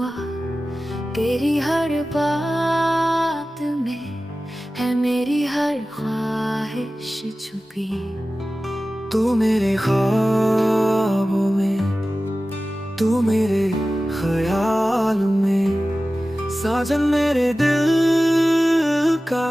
दुआ तेरी हर बात में है मेरी हर ख्वाहिश छुपी। तू मेरे ख्वाबों में, तू मेरे ख्याल में, साजन मेरे दिल का,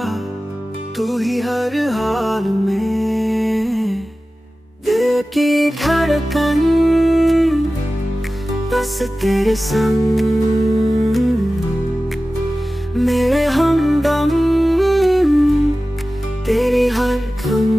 तू ही हर हाल में। दिल की धड़कन, बस तेरे संग मेरे हमदम तेरी हर धुन।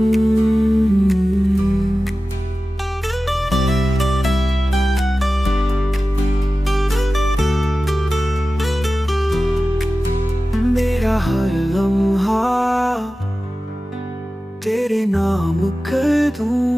मेरा हर लम्हा, तेरे नाम कर दूँ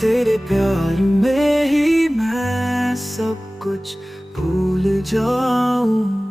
तेरे प्यार में ही मैं सब कुछ भूल जाऊँ।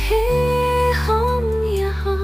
रहे हम यहाँ,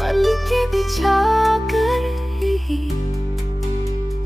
पल के बिछा कर ही।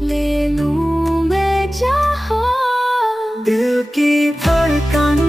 ले लूँ मैं जहाँ। दिल की धड़कन,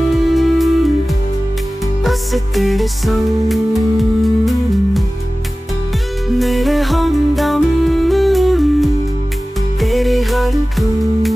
बस तेरे संग। मेरे हमदम तेरी हर धुन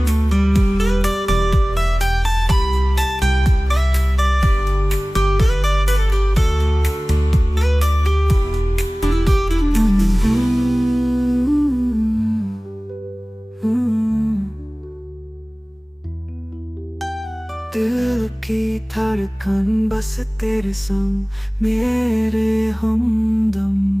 दिल की धड़कन, बस तेरे संग मेरे हमदम।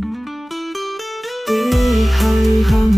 तेरी हर हम,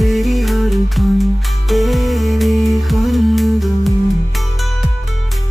मेरी हर धम तेरी हमदम।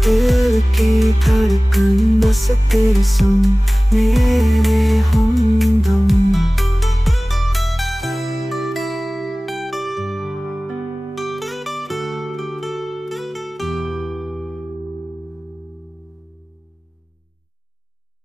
दिल की धड़कन, बस तेरे संग मेरे हमदम।